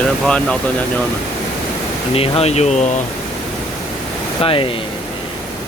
จริญพรเอาตัวยานยนต์อันนี้เขาอยู่ใต้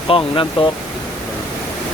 ห้องน้ำตก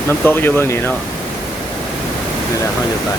น้ำตกอยู่เบื้องนี้เนาะนี่แหละเขาอยู่ใต้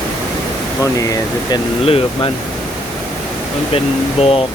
เบื้องนี้จะเป็นลืบมัน มันเป็นโบก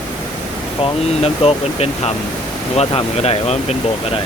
ของน้ำตกมันเป็นถ้ำหรือว่าถ้ำก็ได้ว่ามันเป็นโบกก็ได้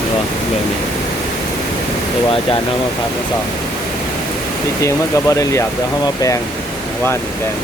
นี่ว่าเบื้องนี้ต่ว่าอาจารย์เขามาพักมาสอบที่จริงมันก็บ่ได้เรียบแต่เขามาแปลงว่านแปลง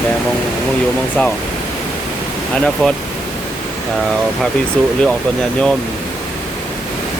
แปลงมองมองอยู่มองเศร้าอนาคตอ่อพระภิกษุหรือออกตนญาณโยม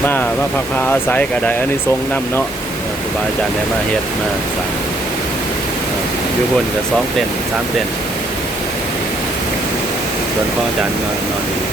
มามาพักพาอาศัยก็ไดอันนี้ทรงนำเนาะครูบาอาจารย์ได้มาเฮ็ดมาสางเอ่ออยู่บนกับสองเต็นสามเต็นส่วนของอาจารย์นอนนอนอยู่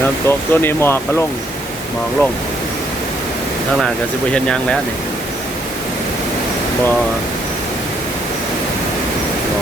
น้ำตกตัวนี้หมอกก็ลงหมอกลงทางหน้าก็สิบเห็นยังแล้วนี่บ่บ่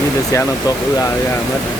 มีแต่เสียงน้ำตกเอื้อเอื้อหมดนะ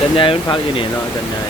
จันใหญ่มันพักอยู่นี่เนาะจันใหญ่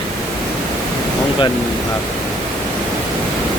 มองกันครับ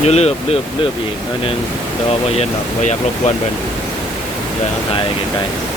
อยู่ลืบลืบลืบอีกหนิดนึงแต่ว่าบ่เย็นหรอกบ่อยากรบกวนเพิ่นเดี๋ยวเขาถ่ายไกลๆ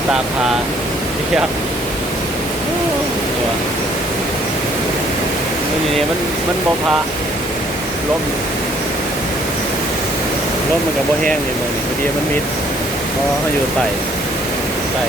ก็ตามพาเที่ยวตัวมันอยู่นี่มันมันบ่พาลมลมมันกับบ่แห้งนี่มันพอดีมันมิดเพราะเขาอยู่ใต้ใต้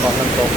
ของน้ำตก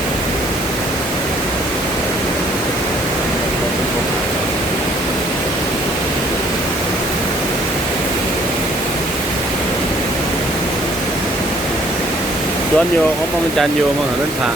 สวนอยู่ของพระจันทร์อยู่มหานันผา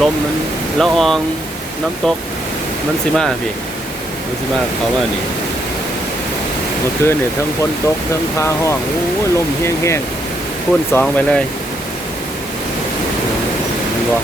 ลมมันละอองน้ำตก มันสิมาพี่ มันสิมาเขาว่านี่เมื่อคืนเนี่ยทั้งฝนตกทั้งพาห้องโอ้ยลมแห้งๆคูณสองไปเลยเห็นบ่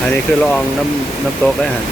อันนี้คือละอองน้ำน้ำตกเลยฮะ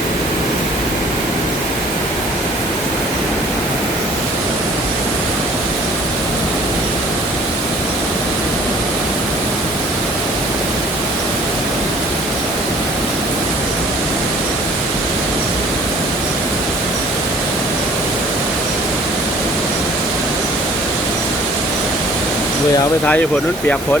เวลาไปถ่ายอยู่ฝนมันเปียกฝน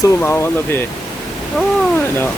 สู้เมามันตัวพี่โอ้ยเนาะ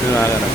นี่มากันนะ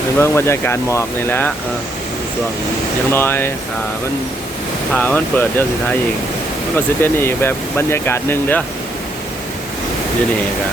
ในเมืองบรรยากาศหมอกนี่แหละส่วงอยังน้อยอ่ามันผ่ามันเปิดเดี๋ยวสิท้ายอีกมันก็สิเป็นอีกแบบบรรยากาศหนึ่งเด้ออยู่นี่ก็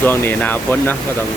ช่วงนี้หนาวฝนนะก็ต้อง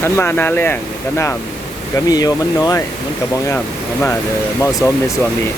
ทันมาหน้าแรงก็น้ำก็มีอยู่มันน้อย มันก็บ่งามเอามาเดี๋ยวเหมาะสมในช่วงนี้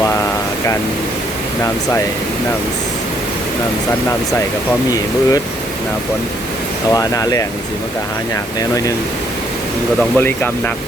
ว่าการ น้ำใส่น้ำน้ำซัดน้ำใส่ก็พอมีมืดหน้าฝนแต่ว่าหน้าแรงสิมันก็หายากแน่น้อยหนึงมันก็ต้องบริกรรมหนัก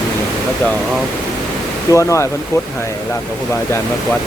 อืมเขาจะเอาตัวหน้อยพันคุดให้ล้วก็ครูบาอาจารย์มากวัด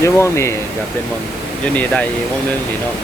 ยี่วงนี้ก็เป็นวงยี่นี่ได้อีกวงนึงนี่เนาะ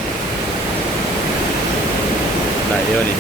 ได้เดียวนี่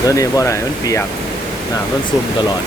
ตัวนี้บ่ได้มันเปียกน้ำมันซุ่มตลอด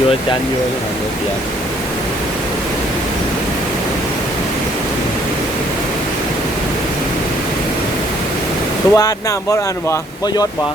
ยอาจันโยสถานโยเปียกตัวาดน้ำบ่อันบ่บ่ยศบ่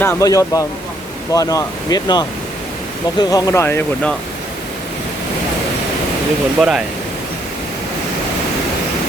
น้ำบ่ยศบ่บ่เนาะวิทย์เนาะบ่คือของกันหน่อยญี่ปุ่นเนาะญี่ปุ่นบ่ได้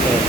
เออ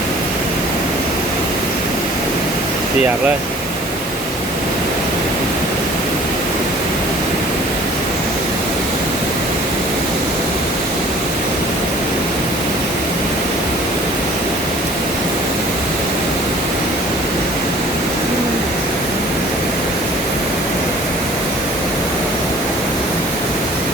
เปียกเลย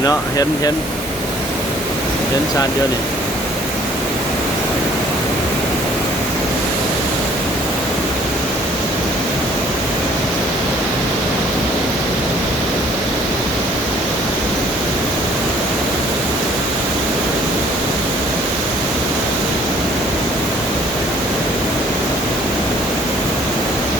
นี่เนาะเห็นเห็นเห็นชานเดียวนี่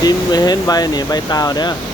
ทิมเห็นใบนี่ใบตาวเด้อ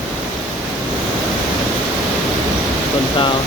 ต้นตาว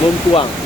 มุมกว้าง